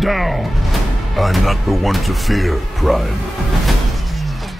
down! I'm not the one to fear, Prime.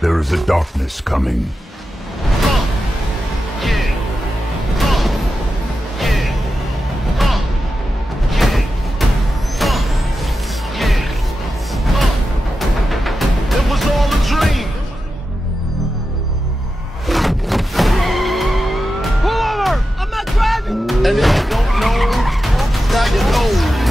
There is a darkness coming.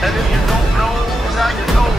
And if you don't know, now you know.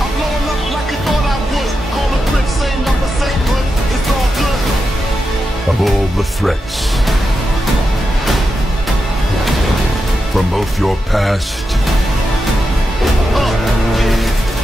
I'm blowing up like you thought I would. Call grip, same number, same hood. It's all good. Of all the threats. From both your past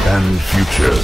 and future.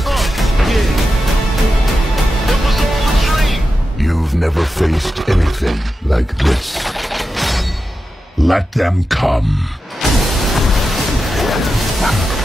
It was all a dream. You've never faced anything like this. Let them come. Ha!